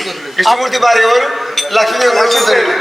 విష్ణుమూర్తి భార్య ఎవరు? లక్ష్మీదేవి లక్ష్మీదేవి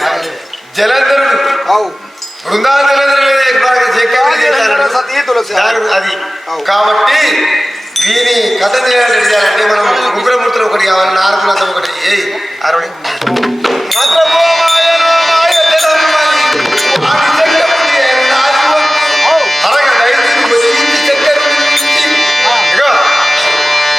జలంధరుడు. బృందావన జలంధరుడు అది. కాబట్టి వీని కథ చేయాలంటే మనం ముగ్గురమూర్తులు ఒకటి కావాలి నారకులంత ఒకటి. ఏ అరవై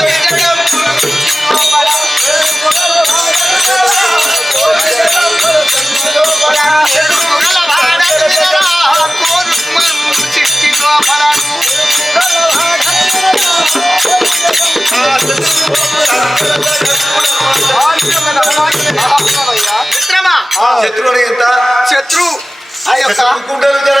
గుండెలు ఉంటారు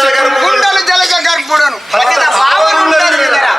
కదా.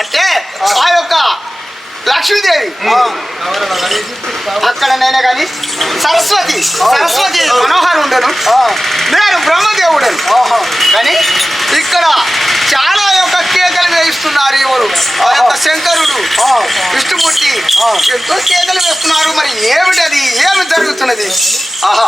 అంటే ఆ యొక్క లక్ష్మీదేవి. అక్కడనైనా కానీ సరస్వతి సరస్వతి మనోహర్ ఉండను. నేను బ్రహ్మదేవుడను. కానీ ఇక్కడ చాలా యొక్క కేకలు వేయిస్తున్నారు ఎవరు ఆ యొక్క శంకరుడు విష్ణుమూర్తి ఎంతో కేకలు వేస్తున్నారు. మరి ఏమిటది? ఏమి జరుగుతున్నది? ఆహా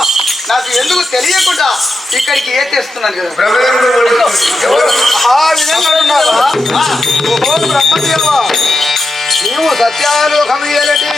నాకు ఎందుకు తెలియకుండా ఇక్కడికి ఏ తెస్తున్నాను కదా? ఆ విధంగా ఉన్నావా ఓహో బ్రహ్మదేవా నీవు సత్యాలోకం ఏలటి.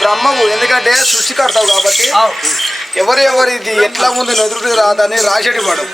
బ్రహ్మము ఎందుకంటే సృష్టికర్తావు కాబట్టి ఎవరు ఎవరిది ఎట్లా ముందు నదురుడు రాదని రాసేటి వాడు.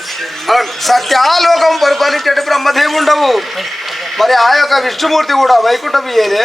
సత్యాలోకం పరిపాలించేటి బ్రహ్మదేవుండవు మరి ఆ యొక్క విష్ణుమూర్తి కూడా వైకుంఠం ఏదే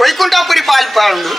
వైకుంఠపురి పాల్పాడు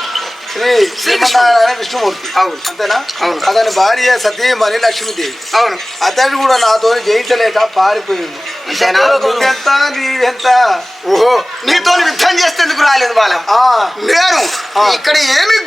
శ్రీ శ్రీమన్నారాయణ విష్ణుమూర్తి అవును. అంతేనా? అవును. అతని భార్య సతీమణి లక్ష్మీదేవి. అవును. అతడు కూడా నాతో జయించలేక పారిపోయింది? నువ్వెంత నీవెంత? ఓహో నీతో యుద్ధం చేసేందుకు రాలేదు బాల? ఆ. నేను ఇక్కడ ఏమి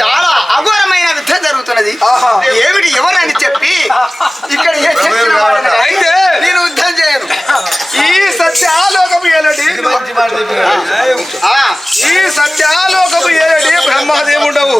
చాలా అఘోరమైన యుద్ధం జరుగుతున్నది. ఆహా. ఏమిటి ఎవరని చెప్పి ఇక్కడ అయితే నేను యుద్ధం చేయను. ఈ సత్యాలోకము ఏలటి ఈ సత్యాలోకము ఏలటి బ్రహ్మదేవుండవు.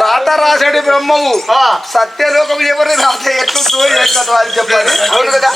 రాత రాసడి బ్రహ్మము సత్యలోకము ఎవరి రాత కదా అని చెప్పాలి.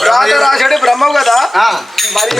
రాత రాసడి బ్రహ్మము కదా? మరి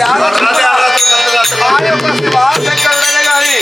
గాని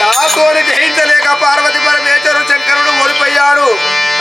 నాతోని జయించలేక పార్వతి పరమేశ్వరుడు శంకరుడు ఓడిపోయాడు.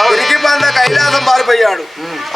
తిరిగి బంద కైలాసం పారిపోయాడు.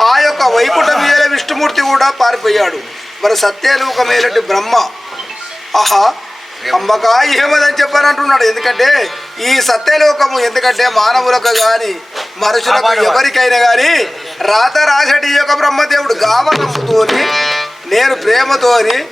ఆ యొక్క వైకుంఠ విష్ణుమూర్తి కూడా పారిపోయాడు. మరి సత్యలోక మేలటి బ్రహ్మ. ఆహా అంబక ఏమదని చెప్పారంటున్నాడు. ఎందుకంటే ఈ సత్యలోకము ఎందుకంటే మానవులకు గాని మనుషులకు ఎవరికైనా గాని రాత రాసటి యొక్క బ్రహ్మదేవుడు గావనముతోని నేను ప్రేమతోని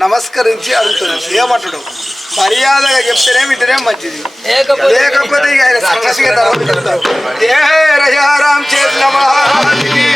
నమస్కరించి అడుగుతున్నాను. ఏమంటాడు? మర్యాదగా చెప్తేనే వింటేనే మంచిది. లేకపోతే ఇక ఆయన చెప్తారు. ఏ మహారాజుకి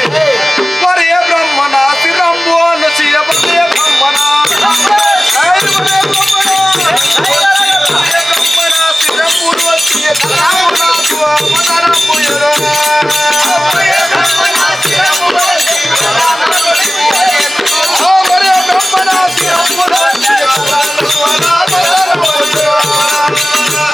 ఐదు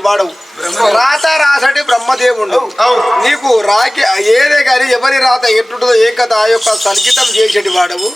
రాసేటి వాడవు రాత రాసటి బ్రహ్మదేవుడు. అవును. నీకు రాకి ఏదే కానీ ఎవరి రాత ఎట్టుంటుందో ఏ కథ ఆ యొక్క సంగీతం చేసేటి వాడవు.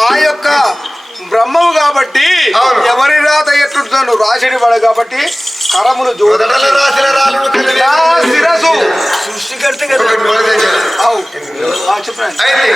ఆ యొక్క బ్రహ్మవు కాబట్టి. ఎవరి రాత ఎట్టుంటుందో నువ్వు రాసేటి వాడు కాబట్టి కరములు శిరసు చెప్పండి. అయితే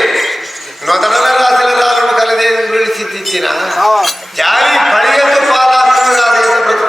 నొదటలో రాసిన రాళ్ళు కలదేని సిద్ధించిన ఆ, జాలి పడియంత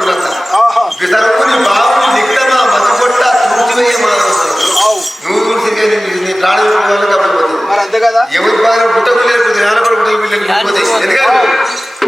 పాలాత్మ రాదేత బ్రతుకులంత ఆహా. వితరకుని బావుని దిగ్గమా మసిగొట్ట తూర్చివేయ మానవసరం అవు. నువ్వు తుడిసిగా నీ ప్రాణం వల్ల కప్పకపోతే మరి అంతే కదా? ఎవరి బాగా పుట్టకు లేకపోతే నాన్నపడి పుట్టకు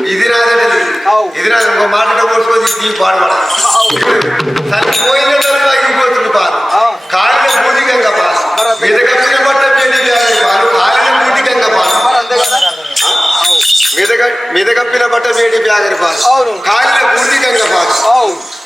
ఇది అవు. ఇది నాది. ఒక మాట పోసుకోది ఈ పాడబడ పాలు. కాలిన పాలు. మీద కప్పిన బట్ట పెళ్ళి పాలు కాలిన పాలు మీద కప్పిన బట్ట వేడి బ్యాగరి పాలు అవును. కాలిన బూదిగంగ పాలు అవు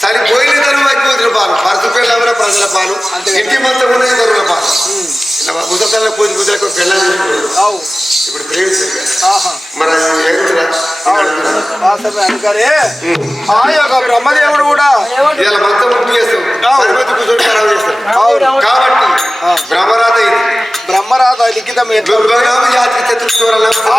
సరిపోయిన తరువు అయిపోతున్న పాలు. పరసు పిల్లల ప్రజల పాలు. ఇంటి మొత్తం ఉన్నాయి తరువుల పాలు. ముసపిల్ల పూజ పూజలకు పిల్లలు ఇప్పుడు. ఆహా. మరి అందుకనే ఆ యొక్క బ్రహ్మదేవుడు కూడా ఇవాళ మొత్తం ముట్టు చేస్తాం. కూర్చొని ఖరాబ్ చేస్తాం. కాబట్టి బ్రహ్మరాత ఇది. బ్రహ్మరాత లిఖితం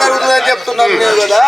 జరుగుతుందని చెప్తున్నాను నేను కదా.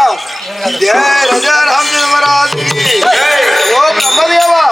జయ ఓ బ్రహ్మదేవా.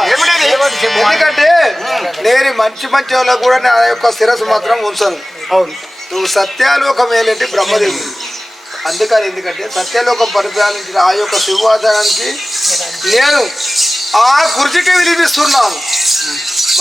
ఎందుకంటే నేను మంచి మంచి వాళ్ళకు కూడా నా యొక్క శిరస్సు మాత్రం ఉంచను. అవును. నువ్వు సత్యాలోకం ఏంటంటే బ్రహ్మదేవుడు. అందుకని ఎందుకంటే సత్యలోకం పరిపాలించిన ఆ యొక్క సింహాసనానికి నేను ఆ కుర్చీకి వినిపిస్తున్నాను.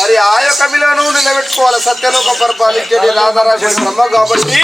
మరి ఆ యొక్క విలువను నిలబెట్టుకోవాలి. సత్యలోకం పరిపాలించేది రాధారాజు బ్రహ్మ కాబట్టి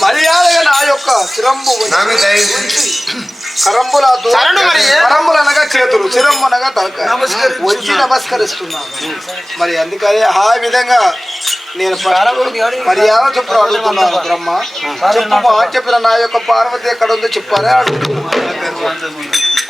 మర్యాదగా నా యొక్క శిరంబు కరంబుల మరి. కరంబులు అనగా చేతులు శిరం అనగా తలకాయ. వచ్చి నమస్కరిస్తున్నాను. మరి అందుకని ఆ విధంగా నేను ఫస్ట్ మర్యాద చొప్పున అడుగుతున్నాను బ్రహ్మ. చెప్పు చెప్పిన నా యొక్క పార్వతి ఎక్కడ ఉందో చెప్పారే? అడుగుతున్నాను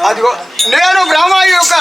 అదిగో నేను బ్రహ్మ యొక్క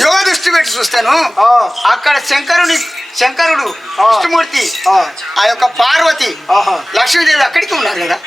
యోగ దృష్టి పెట్టి చూస్తాను. ఆ, అక్కడ శంకరుని శంకరుడు. విష్ణుమూర్తి ఆ, యొక్క పార్వతి ఆహా. లక్ష్మీదేవి అక్కడికి ఉన్నారు కదా.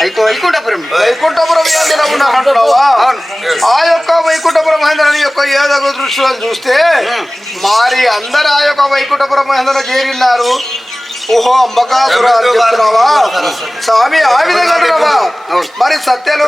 అయికో వైకుంఠపురం. ఆ యొక్క వైకుంఠపురం మహేంద్రని యొక్క ఏదగో దృష్టిలో చూస్తే మరి అందరు ఆ యొక్క వైకుంఠపురం మహేంద్ర చేరిన్నారు ఓహో అంబకాసుర అని చెప్తున్నావా? స్వామి ఆ విధంగా అంటున్నావా మరి సత్యలో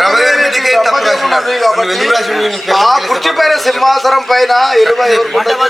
ఆ కుర్చీ పైన సింహాసనం పైన ఇరవై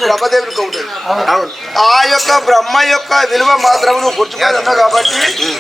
బ్రహ్మదేవుడికి ఉంటుంది ఆ యొక్క బ్రహ్మ యొక్క విలువ మాత్రం నువ్వు కుర్చీ పైన ఉన్నావు కాబట్టి నిన్ను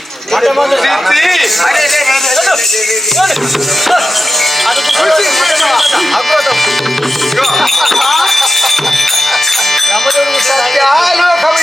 సత్యాలోకము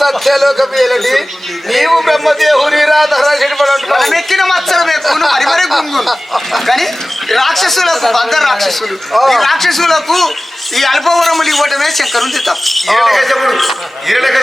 సత్యలోకము నీవు బ్రహ్మదేవుని రాధరాశిని మరి మరి గుంగును కానీ రాక్షసులకు బంద రాక్షసులు. ఈ రాక్షసులకు ఈ అల్పవరములు ఇవ్వటమే శంకరుంది తప్పు ఈరడకశపుడు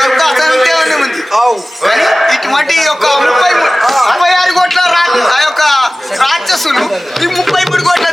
యొక్క అసంఖ్యాన్ని ఈరడకశపుడు ఉంది అవు. కానీ ఇటువంటి యొక్క ముప్పై ముప్పై ఆరు కోట్ల రా- ఆ యొక్క రాక్షసులు ఈ ముప్పై మూడు కోట్ల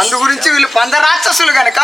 అందు గురించి వీళ్ళు పంద రాక్షసులు గనక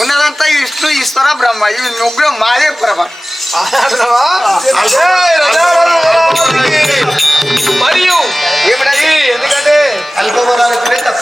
ఉన్నదంతా విష్ణు ఈశ్వర బ్రహ్మ. ఇవి ముగ్గురు మాదే పొరపాటు. మరియు ఏమిటది? ఎందుకంటే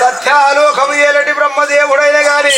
సత్యాలోకము ఏలటి బ్రహ్మదేవుడైన గాని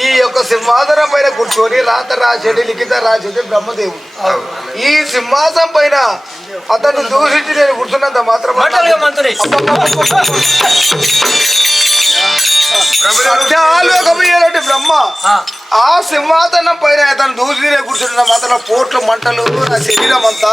ఈ యొక్క సింహాసనం పైన కూర్చొని రాత రాసేది లిఖిత రాసేది బ్రహ్మదేవుడు. ఈ సింహాసనం పైన అతను దూషించి నేను కూర్చున్నంత మాత్రం సత్యాలోకము ఏలటి బ్రహ్మ. ఆ. సింహాసనం పైన అతను దూషించి నేను కూర్చున్న మాత్రం పోట్లు మంటలు నా శరీరం అంతా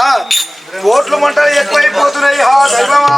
పోట్లు మంటలు ఎక్కువైపోతున్నాయి. హా దైవమా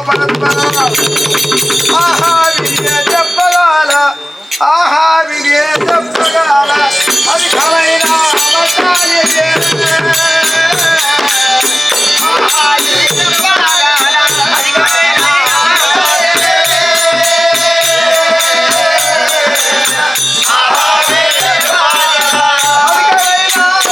ఆహా వినియ చెప్పగాల. ఆహా వినియ చెప్పగాల. అది కలైన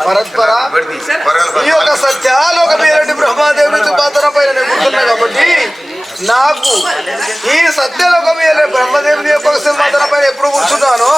పరస్పర. ఈ యొక్క సత్యాలోక పేరటి బ్రహ్మాదేవుని పాత్ర పైన నిపుణున్నా కాబట్టి నాకు ఈ సత్యలోక మీద బ్రహ్మదేవుని యొక్క సింహాసన పైన ఎప్పుడు కూర్చున్నాను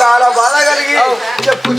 చాలా బాధ కలిగి చెప్పు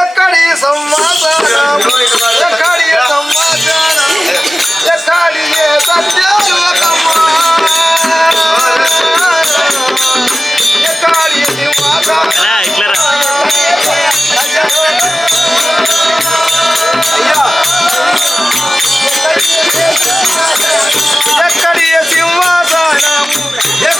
ఎక్కడి సంవాసనం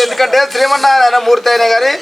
ఎందుకంటే శ్రీమన్నారాయణ మూర్తి అయినా గాని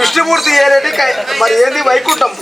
విష్ణుమూర్తి ఏలేటి కై- మరి ఏంది వైకుంఠం?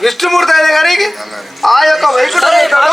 విష్ణుమూర్తి అయినా గాని ఆ యొక్క వైకుంఠం ఉంటాడు.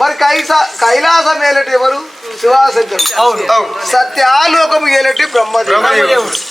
మరి కైస కైలాసం ఏలేటి ఎవరు? శివాశంకరుడు. అవు. సత్యాలోకం ఏలేటి బ్రహ్మదేవుడు.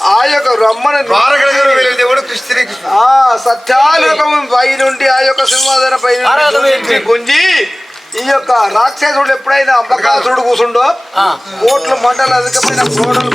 ఆ యొక్క బ్రహ్మను సత్యాలోకము పై నుండి ఆ యొక్క సింహాసన పై నుండి గుంజి ఈ యొక్క రాక్షసుడు ఎప్పుడైనా అంబకాసుడు కూసుండో కోట్లు మండల అధికమైన కోడలు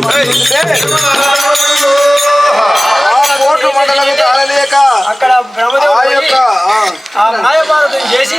కోట్లు మండలకు తాళలేక అక్కడ ఆ బ్రహ్మదేవుడు యొక్క ఆ, ఆ మాయపార్వతం చేసి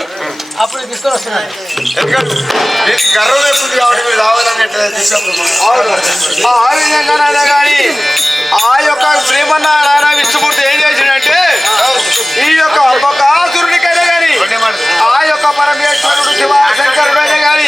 అప్పుడు తీసుకొని వస్తున్నాడు. ఆ కానీ ఆ యొక్క శ్రీమన్నారాయణ విష్ణుమూర్తి ఏం చేసిండంటే ఈ యొక్క అంబకాసురునికైనా కానీ యొక్క పరమేశ్వరుడు శివశంకరుడైనా గాని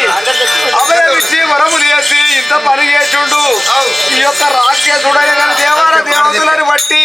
అభయం ఇచ్చి వరములు చేసి ఇంత పని చేసిండు. ఈ యొక్క రాక్షసుడైన గాని దేవాల దేవతలను బట్టి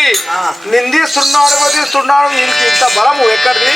నిందిస్తున్నాడు వధిస్తున్నాడు వీనికి ఇంత బలము ఎక్కడిది?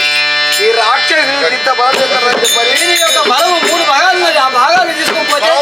ఈ రాక్షసునికి ఇంత బలం ఎక్కడని చెప్పని యొక్క బలము మూడు భాగాలు ఉన్నది ఆ భాగాలు తీసుకోకపోతే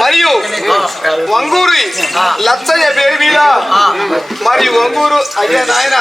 మరియు వంగూరి లచ్చయ్య పేరు మీద మరి వంగూరు అయ్యా నాయన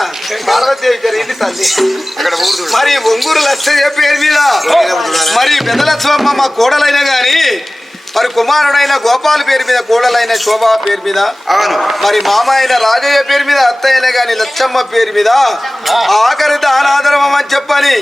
పార్వతీదేవి జరిగింది తల్లి. మరి ఒంగూరు లచ్చయ్య పేరు మీద మరి పెదలక్ష్మమ్మ మా కోడలైన గాని మరి కుమారుడైన గోపాల్ పేరు మీద కోడలైన శోభ పేరు మీద. మరి మామ అయిన రాజయ్య పేరు మీద అత్తయ్యన గాని లచ్చమ్మ పేరు మీద ఆఖరి దానాధర్మం అని చెప్పని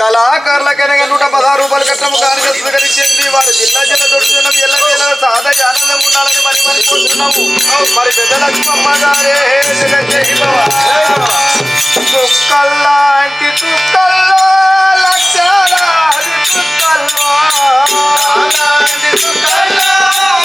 కళాకారులకైనా నూట పదహారు రూపాయలు కట్టము కానీ స్వీకరించింది. వారి జిల్లా జిల్లా దొరుకుతున్నాం ఎల్ల జిల్లా సాధ ఆనందం ఉండాలని మరి మరి కోరుతున్నాము. మరి పెద్ద లక్ష్మమ్మ గారే చుక్కల్లాంటి చుక్కల్లో లక్షలాది చుక్కల్లో. అలాంటి చుక్కల్లో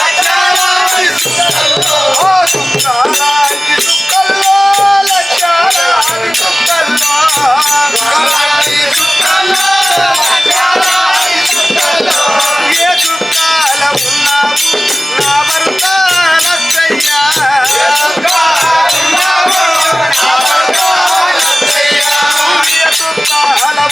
లక్షలాది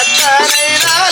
Akarina.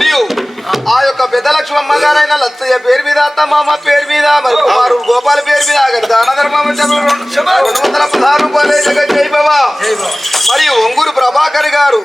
మరియు వాళ్ళమ్మ గారైన లచ్చయ్య పేరు మీద అత్తమ్మ పేరు మీద మరి కుమారు గోపాల పేరు మీద ఆగరు దానధర్మం రెండు వందల పదహారు రూపాయలు జై బాబా మరియు ఒంగూరు ప్రభాకర్ గారు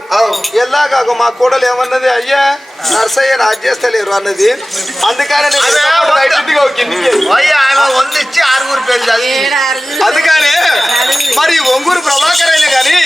ఎల్లాగా మా కోడలు ఏమన్నది అయ్యా నర్సయ్య రాజ్ చేస్తలేరు అన్నది. అందుకని ఆరుగురు పేరు చదివి. అందుకని మరి ఒంగూరు ప్రభాకర్ అయినా కానీ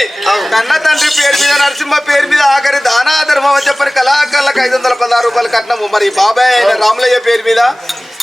కన్న తండ్రి పేరు మీద నరసింహ పేరు మీద ఆఖరి దానా ధర్మం అని చెప్పని కళాకారులకు ఐదు వందల పదహారు రూపాయలు కట్నము మరి బాబాయ్ అయిన రామలయ్య పేరు మీద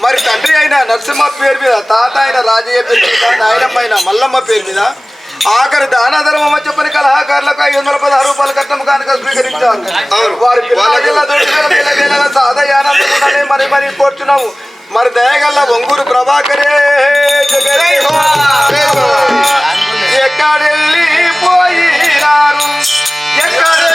మరి తండ్రి అయిన నరసింహ పేరు మీద తాత అయిన రాజయ్య పేరు మీద నాయనమ్మ అయిన మల్లమ్మ పేరు మీద ఆఖరి దాన ధర్మం చెప్పని కళాకారులకు ఐదు వందల పదహారు రూపాయలు కట్నం కానుక స్వీకరించారు వారి సాధయానందనే మరి మరి కోరుచున్నాము మరి దయగల్ల ఒంగూరు ప్రభాకరే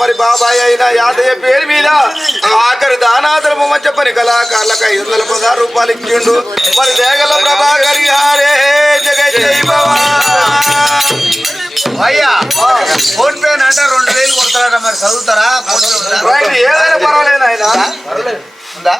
మరి బాబాయ్ అయినా యాదయ్య పేరు మీద ఆఖరి దానాధర్మం అని చెప్పని కళాకారులకు ఐదు వందల పదహారు రూపాయలు ఇచ్చిండు. మరి దేగల ప్రభాకరి జై బాబా. అయ్యా ఫోన్ పే అంటే రెండు వేలు కొడతారట మరి చదువుతారా? ఏదైనా పర్వాలేదు ఆయన ఉందా?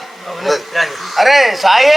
అరే సాయి.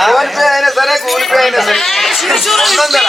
ఫోన్ పే అయినా సరే గూగుల్ పే అయినా సరే. రెండు వందల?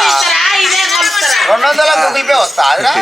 గూగుల్ పే వస్తా అదిరా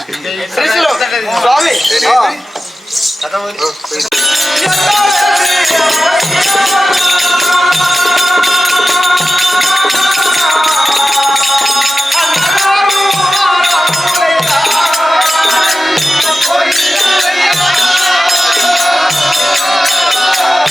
శ్రీశైలం స్వామి. కథ